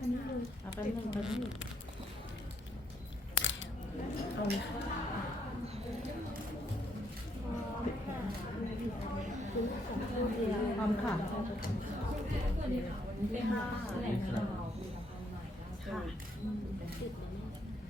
อันนี้เลยเอาแป๊บนึงแป๊บนึงเอาพร้อมค่ะ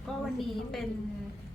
ก็วันนี้เป็น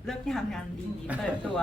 เลิกงามงานดีเปิดตัว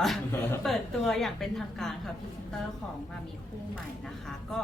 เปิดตัวอย่างเป็นทางการค่ะพรีเซนเตอร์ของมามีคู่ใหม่นะคะ ก็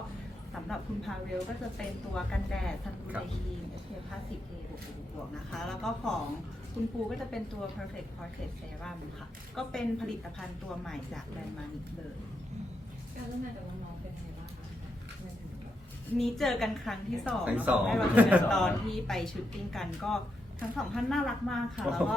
สำหรับคุณพาเวลก็จะเป็นตัวกันแดดซันบูไดทีน SPF 50 A บวกบวกๆนะคะ แล้วก็ของคุณปูก็จะเป็นตัว Perfect Portrait Serum ค่ะ ก็เป็นผลิตภัณฑ์ตัวใหม่จากแบรนด์มานิเลย การร่วมงานกับน้องๆเป็นยังไงบ้างคะนี้เจอกันครั้งที่สองครั้งที่สองได้มาเจอกันตอนที่ไปชูตติ้งกันก็ ทั้งสองท่านน่ารักมากค่ะแล้วก็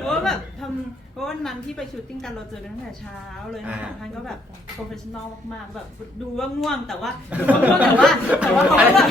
เพราะว่าแบบทำเพราะว่านั้นที่ไปชูตติ้งกันเราเจอกันตั้งแต่เช้าเลยทั้งสองท่านก็แบบโปรเฟชชั่นอลมากๆแบบดูว่าง่วงแต่ว่าดูว่าง่วงแต่ว่าแต่ว่าเขาก็แบบ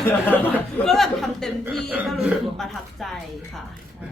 ก็แบบทำเต็มที่ก็รู้สึกประทับใจค่ะใช่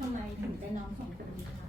ทำไมถึงเป็นน้องสองคนนี้คะ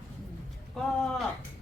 ก็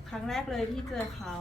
ครั้งแรกเลยที่เจอเขา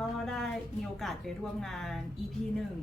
ก็ได้มีโอกาสไปร่วมงาน EP หนึ่ง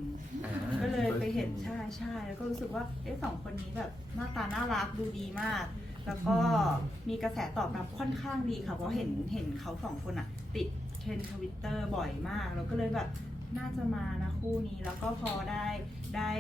ก็เลยไปเห็นใช่ใช่แล้วก็รู้สึกว่าเอ๊ะสองคนนี้แบบหน้าตาน่ารักดูดีมาก แล้วก็มีกระแสตอบรับค่อนข้างดีค่ะเพราะเห็นเห็นเขาสองคนอะติดเทรนทวิตเตอร์ Twitter บ่อยมากแล้วก็เลยแบบน่าจะมานะคู่นี้แล้วก็พอได้ได้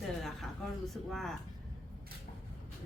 เจออะค่ะ ก็รู้สึกว่า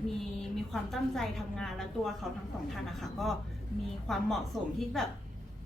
มีมีความตั้งใจทำงานแล้วตัวเขาทั้งสองท่านนะคะก็มีความเหมาะสมที่แบบ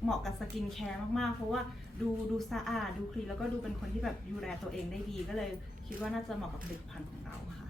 เหมาะกับสกินแคร์มากๆ เพราะว่าดูดูสะอาดดูคลีนแล้วก็ดูเป็นคนที่แบบดูแลตัวเองได้ดี ก็เลยคิดว่าน่าจะเหมาะกับผลิตภัณฑ์ของเราค่ะ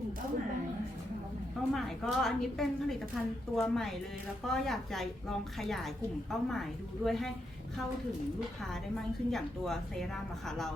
กลุ่มเป้าหมายเป้าหมายก็อันนี้เป็นผลิตภัณฑ์ตัวใหม่เลย แล้วก็อยากจะลองขยายกลุ่มเป้าหมายดูด้วยให้เข้าถึงลูกค้าได้มากขึ้นอย่างตัวเซรั่มอะค่ะเรา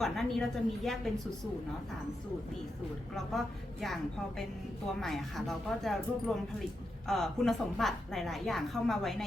ก่อนหน้านี้เราจะมีแยกเป็นสูตรๆเนาะสามสูตรสี่สูตรแล้วก็อย่างพอเป็นตัวใหม่อะค่ะ เราก็จะรวบรวมผลิตเอ่อคุณสมบัติหลาย ๆ อย่างเข้ามาไว้ใน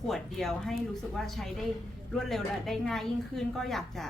ขวดเดียว ให้รู้สึกว่าใช้ได้รวดเร็วและได้ง่ายยิ่งขึ้น ก็อยากจะ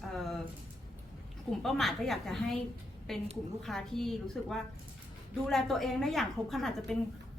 เอ่อกลุ่มเป้าหมายก็อยากจะให้ เป็นกลุ่มลูกค้าที่รู้สึกว่า ดูแลตัวเองได้อย่างครบครันอาจจะเป็น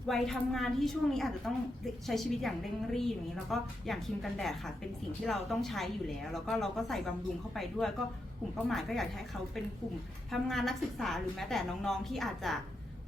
วัยทำงานที่ช่วงนี้อาจจะต้องใช้ชีวิตอย่างเร่งรีบอย่างนี้ แล้วก็อย่างครีมกันแดดค่ะ เป็นสิ่งที่เราต้องใช้อยู่แล้ว แล้วก็เราก็ใส่บำรุงเข้าไปด้วย ก็กลุ่มเป้าหมายก็อยากให้เขาเป็นกลุ่มทำงานนักศึกษาหรือแม้แต่น้องๆที่อาจจะ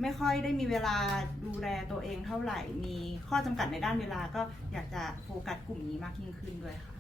ไม่ค่อยได้มีเวลาดูแลตัวเองเท่าไหร่ มีข้อจำกัดในด้านเวลาก็อยากจะโฟกัสกลุ่มนี้มากยิ่งขึ้นด้วยค่ะ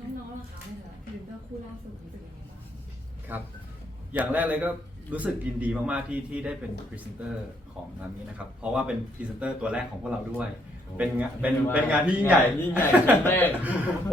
น้องๆล่ะคะในฐานะพรีเซนเตอร์คู่ล่าสุดรู้สึกยังไงบ้างครับ อย่างแรกเลยก็รู้สึกยินดีมากๆที่ที่ได้เป็นพรีเซนเตอร์ของงานนี้นะครับ เพราะว่าเป็นพรีเซนเตอร์ตัวแรกของพวกเราด้วย เป็นงานเป็นเป็นงานที่ยิ่งใหญ่ยิ่งใหญ่ครั้งแรก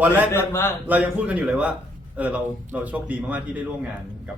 วันแรกเต้นมากเรายังพูดกันอยู่เลยว่าเออเราเราโชคดีมากๆที่ได้ร่วมงานกับ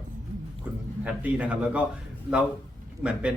คุณแพตตี้นะครับ แล้วก็เราเหมือนเป็น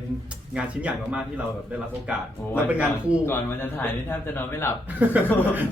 งานชิ้นใหญ่มากๆที่เราแบบได้รับโอกาสโอ้แล้วเป็นงานคู่ก่อนวันจะถ่ายนี่แทบจะนอนไม่หลับ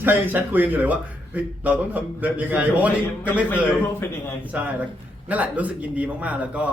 ใช่แชทคุยกันอยู่เลยว่าเฮ้ยเราต้องทำยังไงเพราะว่านี่ก็ไม่เคยรู้ว่าเป็นยังไงใช่แล้ว นั่นแหละรู้สึกยินดีมากๆ แล้วก็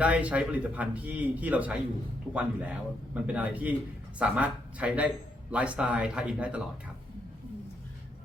ได้ใช้ผลิตภัณฑ์ที่ที่เราใช้อยู่ทุกวันอยู่แล้ว มันเป็นอะไรที่สามารถใช้ได้ไลฟ์สไตล์ทายอินได้ตลอดครับ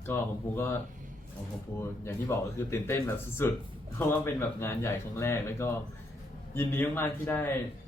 ก็ของภูก็ของของภูอย่างที่บอกก็คือตื่นเต้นแบบสุดๆ เพราะว่าเป็นแบบงานใหญ่ครั้งแรกแล้วก็ยินดีมากๆที่ได้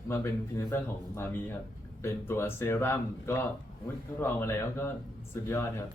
มาเป็นพรีเซนเตอร์ของมามีครับ เป็นตัวเซรั่มก็อุ๊ยทดลองมาแล้วก็สุดยอดครับ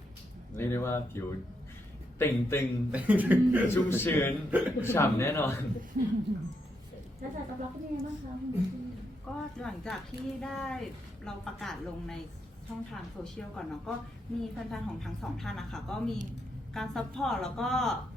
เรียกได้ว่าผิว เต่งตึงชุ่มชื้นฉ่ำแน่นอนกระแสตอบรับเป็นยังไงบ้างคะคุณพี่ก็หลังจากที่ได้เราประกาศลงในช่องทางโซเชียลก่อนเนาะก็มีแฟนๆของทั้งสองท่านนะคะก็มีการซัพพอร์ตแล้วก็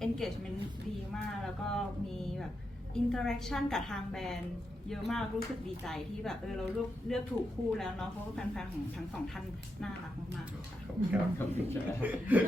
engagement ดีมาก แล้วก็มีแบบ อินเ r อร์แอคชั่นกับทางแบรนด์เยอะมากรู้สึกดีใจที่แบบเออเราเลือกเลือกถูกคู่แล้วเนาะเพราะว่าแฟนๆของทั้งสองท่านน่ารักมากๆเลยค่ะ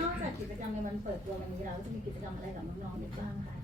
นอกจากกิจกรรมในวันเปิดตัววันนี้แล้วจะมีกิจกรรมอะไรกับน้องๆอีกบ้างคะ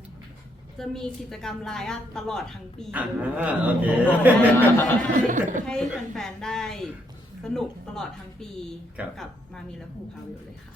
จะมีกิจกรรมไลน์อัพตลอดทั้งปีอ่าเลยโอเค ให้แฟนๆได้สนุกตลอดทั้งปีครับ กับมามีและภูพาวิวเลยค่ะ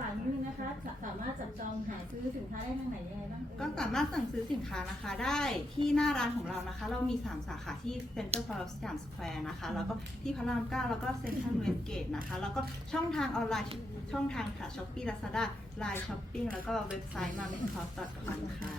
ฝากนิดนึงนะคะจะสามารถจับจองหาซื้อสินค้าได้ทางไหนยังไงบ้างเอ่ย ก็สามารถสั่งซื้อสินค้านะคะได้ที่หน้าร้านของเรานะคะ เรามี 3 สาขาที่เซ็นเตอร์ฟอร์สยามสแควร์นะคะ แล้วก็ที่พระรามเก้าแล้วก็เซ็นทรัลเวสเกตนะคะ แล้วก็ช่องทางออนไลน์ช่องทางค่ะช้อปปี้ลาซาด้าไลน์ช้อปปิ้งแล้วก็เว็บไซต์มาเมนคอสดอทคอมค่ะ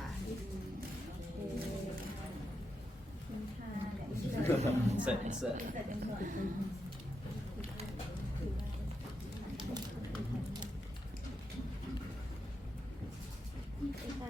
เอ่อคุณค่ะเดี๋ยวอินเสร็จเสร็จ เสร็จเป็นส่วน ค่ะ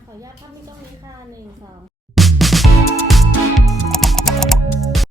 ขออนุญาตภาพไม่ต้องนี้ค่ะหนึ่งสอง